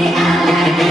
i the it.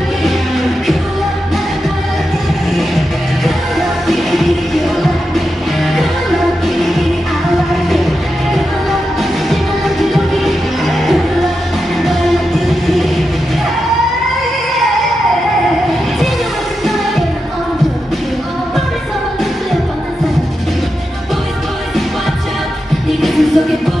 She's looking for